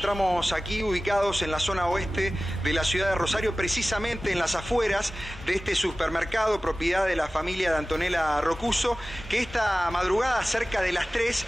encontramos aquí ubicados en la zona oeste de la ciudad de Rosario, precisamente en las afueras de este supermercado propiedad de la familia de Antonella Rocuso, que esta madrugada cerca de las 3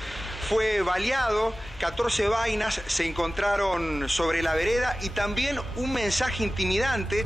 fue baleado, 14 vainas se encontraron sobre la vereda y también un mensaje intimidante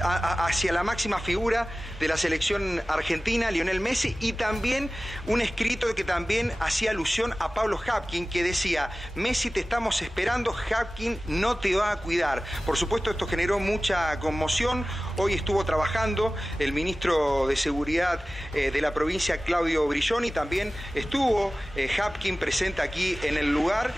hacia la máxima figura de la selección argentina, Lionel Messi, y también un escrito que también hacía alusión a Pablo Hapkin, que decía, Messi te estamos esperando, Hapkin no te va a cuidar. Por supuesto, esto generó mucha conmoción. Hoy estuvo trabajando el ministro de Seguridad eh, de la provincia, Claudio Brillón, y también estuvo eh, Hapkin presente aquí en el lugar,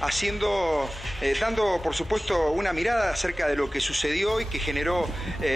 haciendo, eh, dando, por supuesto, una mirada acerca de lo que sucedió y que generó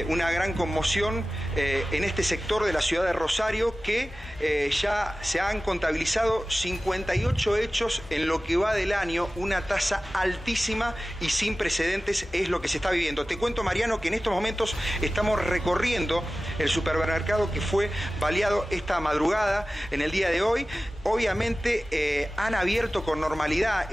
una gran conmoción eh, en este sector de la ciudad de Rosario que eh, ya se han contabilizado 58 hechos en lo que va del año, una tasa altísima y sin precedentes es lo que se está viviendo. Te cuento, Mariano, que en estos momentos estamos recorriendo el supermercado que fue baleado esta madrugada en el día de hoy. Obviamente eh, han abierto con normalidad,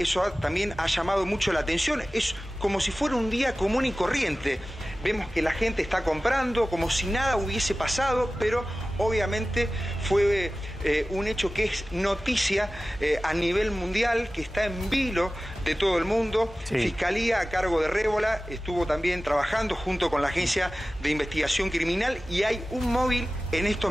eso también ha llamado mucho la atención, es como si fuera un día común y corriente vemos que la gente está comprando como si nada hubiese pasado, pero obviamente fue eh, un hecho que es noticia eh, a nivel mundial, que está en vilo de todo el mundo. Fiscalía a cargo de Rébola estuvo también trabajando junto con la Agencia de Investigación Criminal y hay un móvil en estos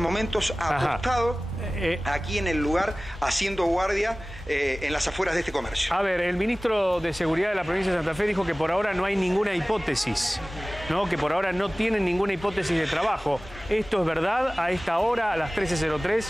momentos apostado eh, aquí en el lugar haciendo guardia en las afueras de este comercio. A ver, el ministro de Seguridad de la provincia de Santa Fe dijo que por ahora no hay ninguna hipótesis, ¿no? Que por ahora no tienen ninguna hipótesis de trabajo. ¿Esto es verdad a esta hora, a las 13.03?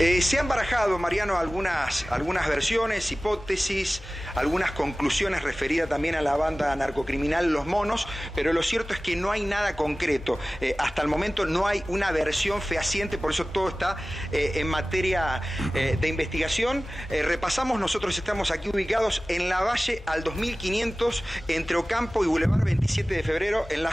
Eh, se han barajado, Mariano, algunas, algunas versiones, hipótesis, algunas conclusiones referidas también a la banda narcocriminal Los Monos, pero lo cierto es que no hay nada concreto. Eh, hasta el momento no hay una versión fehaciente, por eso todo está eh, en materia de investigación. repasamos, nosotros estamos aquí ubicados en la Valle al 2500, entre Ocampo y Boulevard 27 de febrero, en la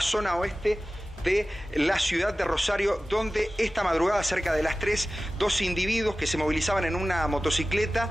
zona oeste de la ciudad de Rosario, donde esta madrugada, cerca de las 3, dos individuos que se movilizaban en una motocicleta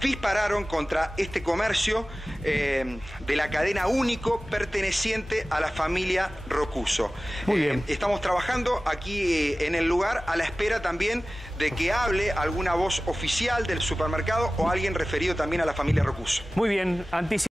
dispararon contra este comercio eh, de la cadena único perteneciente a la familia Rocuso. Muy bien. Eh, estamos trabajando aquí eh, en el lugar a la espera también de que hable alguna voz oficial del supermercado o alguien referido también a la familia Rocuso. Muy bien,